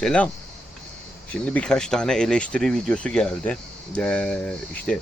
Selam. Şimdi birkaç tane eleştiri videosu geldi. Ee, işte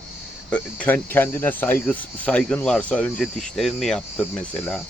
kendine saygı saygın varsa önce dişlerini yaptır mesela.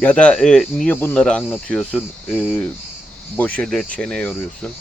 Ya da e, niye bunları anlatıyorsun? E, boş yere çene yoruyorsun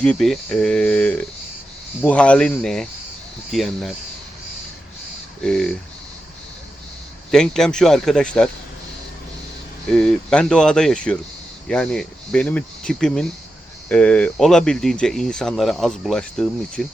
gibi e, bu halin ne diyenler. E, denklem şu arkadaşlar. E, ben doğada yaşıyorum. Yani benim tipimin e, olabildiğince insanlara az bulaştığım için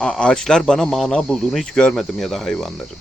ağaçlar bana mana bulduğunu hiç görmedim ya da hayvanların.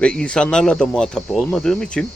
Ve insanlarla da muhatap olmadığım için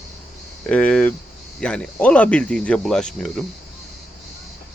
e, yani olabildiğince bulaşmıyorum.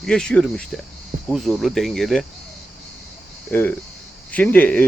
Yaşıyorum işte. Huzurlu, dengeli. E, şimdi e,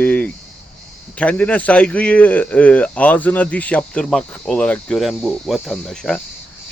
kendine saygıyı e, ağzına diş yaptırmak olarak gören bu vatandaşa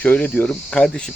şöyle diyorum. Kardeşim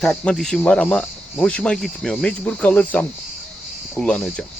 takma dişim var ama hoşuma gitmiyor. Mecbur kalırsam kullanacağım.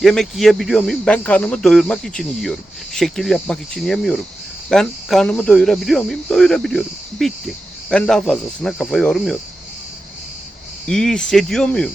Yemek yiyebiliyor muyum? Ben karnımı doyurmak için yiyorum. Şekil yapmak için yemiyorum. Ben karnımı doyurabiliyor muyum? Doyurabiliyorum. Bitti. Ben daha fazlasına kafa yormuyorum. İyi hissediyor muyum?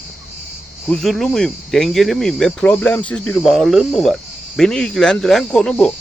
Huzurlu muyum? Dengeli miyim? Ve problemsiz bir varlığım mı var? Beni ilgilendiren konu bu.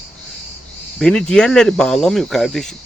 Beni diğerleri bağlamıyor kardeşim.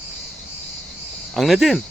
Anladın?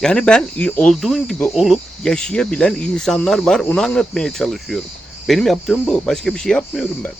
Yani ben olduğun gibi olup yaşayabilen insanlar var. Onu anlatmaya çalışıyorum. Benim yaptığım bu. Başka bir şey yapmıyorum ben.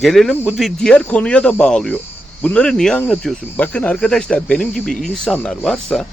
Gelelim bu di- diğer konuya da bağlıyor. Bunları niye anlatıyorsun? Bakın arkadaşlar benim gibi insanlar varsa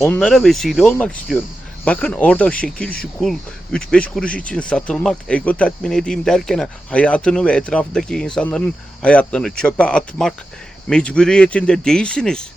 onlara vesile olmak istiyorum. Bakın orada şekil şukul 3-5 kuruş için satılmak, ego tatmin edeyim derken hayatını ve etrafındaki insanların hayatlarını çöpe atmak mecburiyetinde değilsiniz.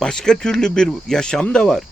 Başka türlü bir yaşam da var.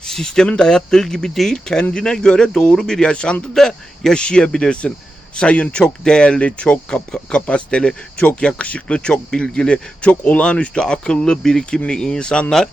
Sistemin dayattığı gibi değil, kendine göre doğru bir yaşantı da yaşayabilirsin. Sayın çok değerli, çok kap- kapasiteli, çok yakışıklı, çok bilgili, çok olağanüstü akıllı, birikimli insanlar.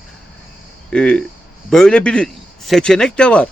Ee, böyle bir seçenek de var.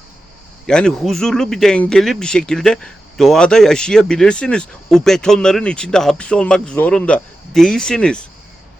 Yani huzurlu bir dengeli bir şekilde doğada yaşayabilirsiniz. O betonların içinde hapis olmak zorunda değilsiniz.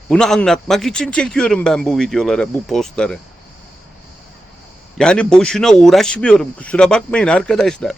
Bunu anlatmak için çekiyorum ben bu videoları, bu postları. Yani boşuna uğraşmıyorum. Kusura bakmayın arkadaşlar.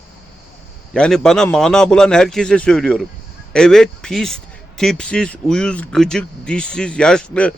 Yani bana mana bulan herkese söylüyorum. Evet pis, tipsiz, uyuz, gıcık, dişsiz, yaşlı.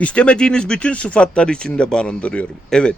istemediğiniz bütün sıfatlar içinde barındırıyorum. Evet.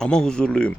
Ama huzurluyum.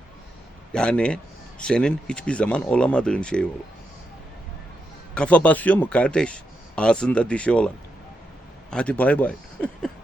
Yani senin hiçbir zaman olamadığın şey olur. Kafa basıyor mu kardeş? Ağzında dişi olan. Hadi bay bay.